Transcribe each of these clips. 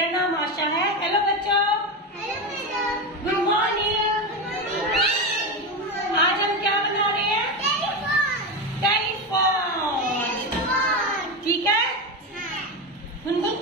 मेरा नाम आशा है। हेलो बच्चों। गुड मॉर्निंग आज हम क्या बना रहे हैं? टेलीफोन ठीक है? गुनगुन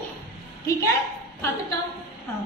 ठीक है? हाँ तो तो हाँ।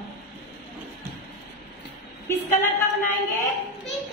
किस कलर का बनाएँगे? Pink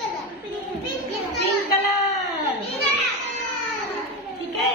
colour. ठीक है?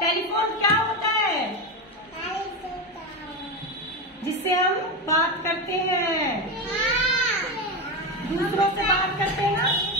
टेलीफोन क्या होता है जिससे हम बात करते हैं। दूसरों से बात करते हैं ना?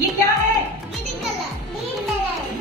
ये क्या है? ग्रीन कलर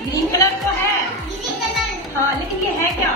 ग्रीन कलर तो है। ग्रीन कलर हाँ लेकिन ये है क्या?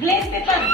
ग्लेस पेपर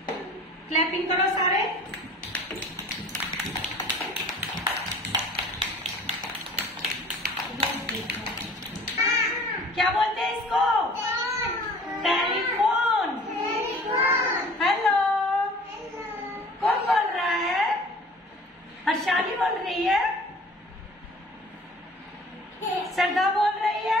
श्रद्धा बोल रही है।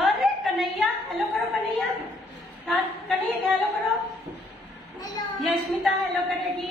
और कन्हैया हेलो करो कन्हैया। हाँ, कन्हैया हेलो करो? यशमिता हेलो करेगी।